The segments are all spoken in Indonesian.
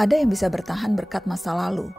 Ada yang bisa bertahan berkat masa lalu.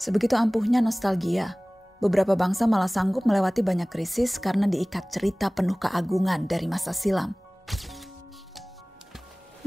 Sebegitu ampuhnya nostalgia, beberapa bangsa malah sanggup melewati banyak krisis karena diikat cerita penuh keagungan dari masa silam.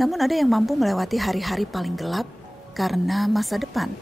Namun ada yang mampu melewati hari-hari paling gelap karena masa depan.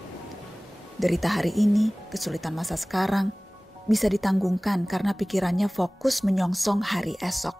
Derita hari ini, kesulitan masa sekarang, bisa ditanggungkan karena pikirannya fokus menyongsong hari esok.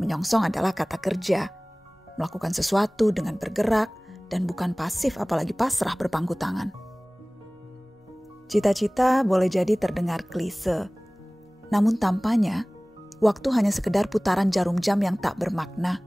Menyongsong adalah kata kerja, melakukan sesuatu dengan bergerak dan bukan pasif apalagi pasrah berpangku tangan. Cita-cita boleh jadi terdengar klise, namun tampaknya waktu hanya sekedar putaran jarum jam yang tak bermakna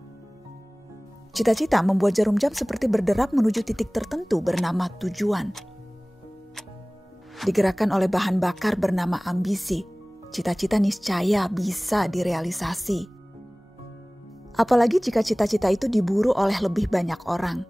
Cita-cita membuat jarum jam seperti berderak menuju titik tertentu bernama tujuan. Digerakkan oleh bahan bakar bernama ambisi, cita-cita niscaya bisa direalisasi. Apalagi jika cita-cita itu diburu oleh lebih banyak orang.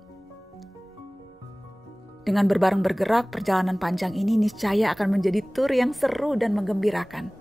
Dengan berbareng bergerak, perjalanan panjang ini niscaya akan menjadi tur yang seru dan menggembirakan.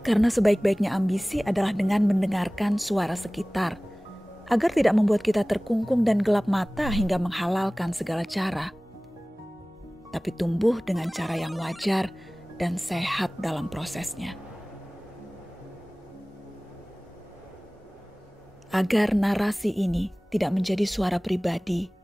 Karena sebaik-baiknya ambisi adalah dengan mendengarkan suara sekitar, agar tidak membuat kita terkungkung dan gelap mata hingga menghalalkan segala cara. Tapi tumbuh dengan cara yang wajar dan sehat dalam prosesnya. Agar narasi ini tidak menjadi suara pribadi,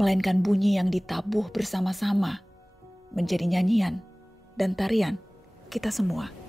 melainkan bunyi yang ditabuh bersama-sama, menjadi nyanyian dan tarian kita semua.